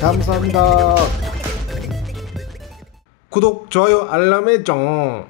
감사합니다. 구독, 좋아요, 알람 설정